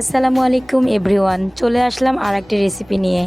আসসালামু আলাইকুম, এভরিওয়ান। চলে আসলাম আর একটা রেসিপি নিয়ে।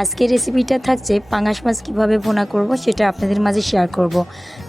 আজকের রেসিপিটা থাকছে পাঙাশ মাছ কীভাবে ভোনা করব সেটা আপনাদের মাঝে শেয়ার করব।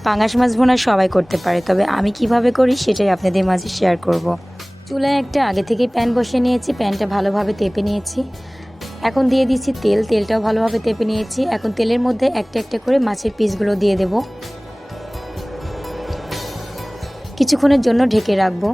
পাঙাশ মাছ ভোনা সবাই করতে পারে, তবে আমি কীভাবে করি সেটাই আপনাদের মাঝে শেয়ার করব। চুলায় একটা আগে থেকে প্যান বসিয়ে নিয়েছি প্যানটা ভালোভাবে তেপে নিয়েছি। এখন দিয়ে দিচ্ছি তেল, তেলটাও ভালোভাবে তেপে নিয়েছি। এখন তেলের মধ্যে একটা একটা করে মাছের পিসগুলো দিয়ে দেব। কিছুক্ষণের জন্য ঢেকে রাখব।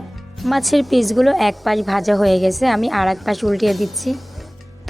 মাছের পিসগুলো এক পাশ ভাজা হয়ে গেছে, আমি আর এক পাশ উল্টিয়ে দিচ্ছি।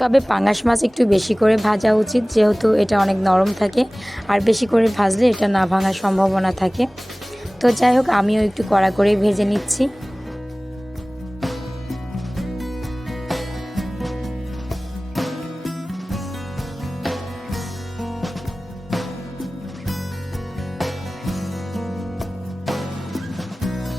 তবে পাঙাশ মাছ একটু বেশি করে ভাজা উচিত, যেহেতু এটা অনেক নরম থাকে, আর বেশি করে ভাজলে এটা না ভাঙার সম্ভাবনা থাকে। তো যাই হোক, আমিও একটু কড়া করে ভেজে নিচ্ছি।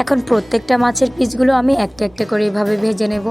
এখন প্রত্যেকটা মাছের পিসগুলো আমি একটা একটা করে এভাবে ভেজে নেব।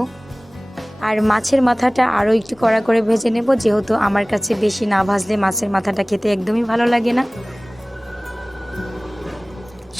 আর মাছের মাথাটা আরও একটু কড়া করে ভেজে নেব, যেহেতু আমার কাছে বেশি না ভাজলে মাছের মাথাটা খেতে একদমই ভালো লাগে না।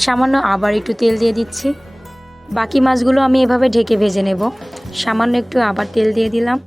সামান্য আবার একটু তেল দিয়ে দিচ্ছি। বাকি মাছগুলো আমি এভাবে ঢেকে ভেজে নেব। সামান্য একটু আবার তেল দিয়ে দিলাম।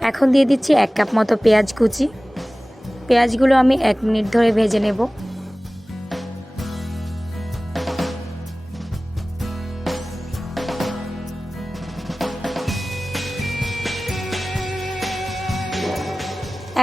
এখন দিয়ে দিচ্ছি এক কাপ মতো পেঁয়াজ কুচি। পেঁয়াজগুলো আমি এক মিনিট ধরে ভেজে নেব।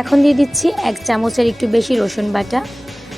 এখন দিয়ে দিচ্ছি এক চামচের একটু বেশি রসুন বাটা,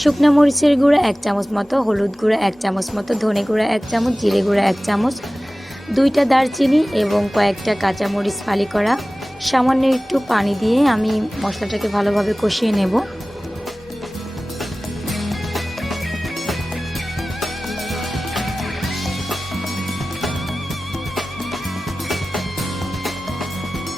শুকনো মরিচের গুঁড়া এক চামচ মতো, হলুদ গুঁড়া এক চামচ মতো, ধনে গুঁড়া এক চামচ, জিরে গুঁড়া এক চামচ, দুইটা দারচিনি এবং কয়েকটা কাঁচামরিচ ফালি করা। সামান্য একটু পানি দিয়ে আমি মশলাটাকে ভালোভাবে কষিয়ে নেব।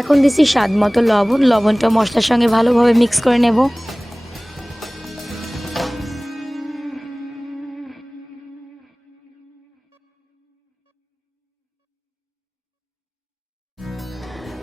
এখন দিচ্ছি স্বাদ মতো লবণ। লবণটা মশলার সঙ্গে ভালোভাবে মিক্স করে নেব।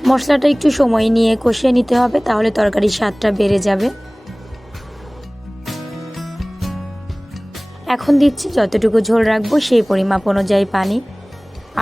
মশলাটা একটু সময় নিয়ে কষিয়ে নিতে হবে, তাহলে তরকারির স্বাদটা বেড়ে যাবে। এখন দিচ্ছি যতটুকু ঝোল রাখব সেই পরিমাপ অনুযায়ী পানি।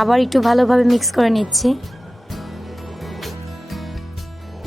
আবার একটু ভালোভাবে মিক্স করে নিচ্ছি।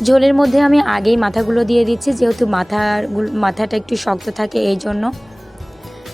ঝোলের মধ্যে আমি আগেই মাথাগুলো দিয়ে দিচ্ছি, যেহেতু মাথার মাথাটা একটু শক্ত থাকে এই জন্য।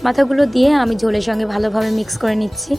মাথাগুলো দিয়ে আমি ঝোলের সঙ্গে ভালোভাবে মিক্স করে নিচ্ছি।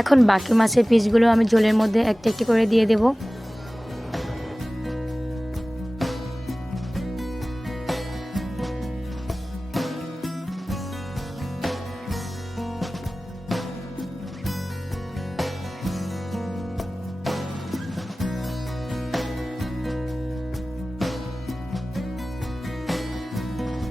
এখন বাকি মাছের পিসগুলো আমি ঝোলের মধ্যে একটা একটি করে দিয়ে দেবো।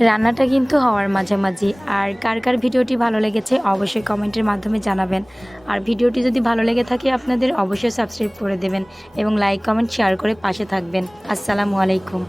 রান্নাটা কিন্তু হওয়ার মাঝামাঝি। আর কার কার ভিডিওটি ভালো লেগেছে অবশ্যই কমেন্টের মাধ্যমে জানাবেন। আর ভিডিওটি যদি ভালো লেগে থাকে আপনাদের অবশ্যই সাবস্ক্রাইব করে দেবেন এবং লাইক, কমেন্ট, শেয়ার করে পাশে থাকবেন। আসসালামু আলাইকুম।